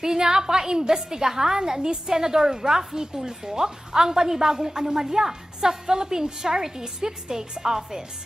Pinapaimbestigahan ni Senador Raffy Tulfo ang panibagong anomalya sa Philippine Charity Sweepstakes Office.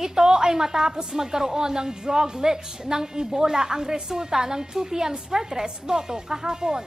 Ito ay matapos magkaroon ng drug leach ng Ebola ang resulta ng 2PM Swertres Lotto kahapon.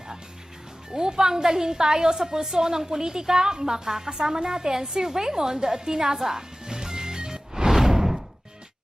Upang dalhin tayo sa pulso ng politika, makakasama natin si Raymond Tinaza.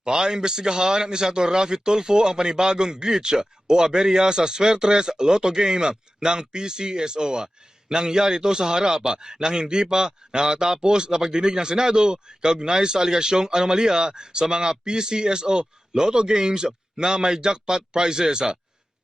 Paimbestigahan ni Senator Rafi Tulfo ang panibagong glitch o aberya sa Swertres Lotto Game ng PCSO. Nangyari ito sa harap ng hindi pa nakatapos na pagdinig ng Senado kaugnay sa aligasyong anomalya sa mga PCSO Lotto Games na may jackpot prizes.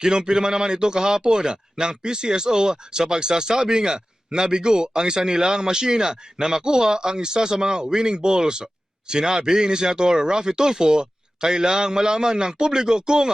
Kinumpirma naman ito kahapon ng PCSO sa pagsasabing nabigo ang isa nilang masina na makuha ang isa sa mga winning balls. Sinabi ni Senator Rafi Tulfo, kailangang malaman ng publiko kung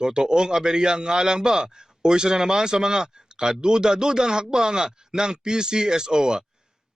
totoong aberya nga lang ba o isa na naman sa mga kaduda-dudang hakbang ng PCSO.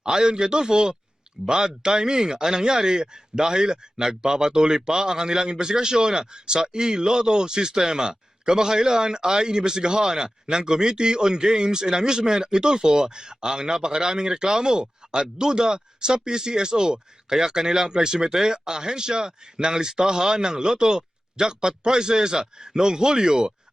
Ayon kay Tulfo, bad timing ang nangyari dahil nagpapatuloy pa ang kanilang investigasyon sa e-lotto system. Kamakailan ay inibestigahan ng Committee on Games and Amusement ni Tulfo ang napakaraming reklamo at duda sa PCSO kaya kanilang pinagsumite ahensya ng listahan ng Lotto jackpot prizes noong Hulyo,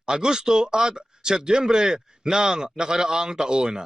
Agosto at Setyembre ng nakaraang taon.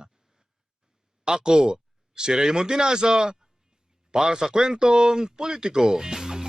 Ako, si Raymond Tinaza, para sa kwentong politiko.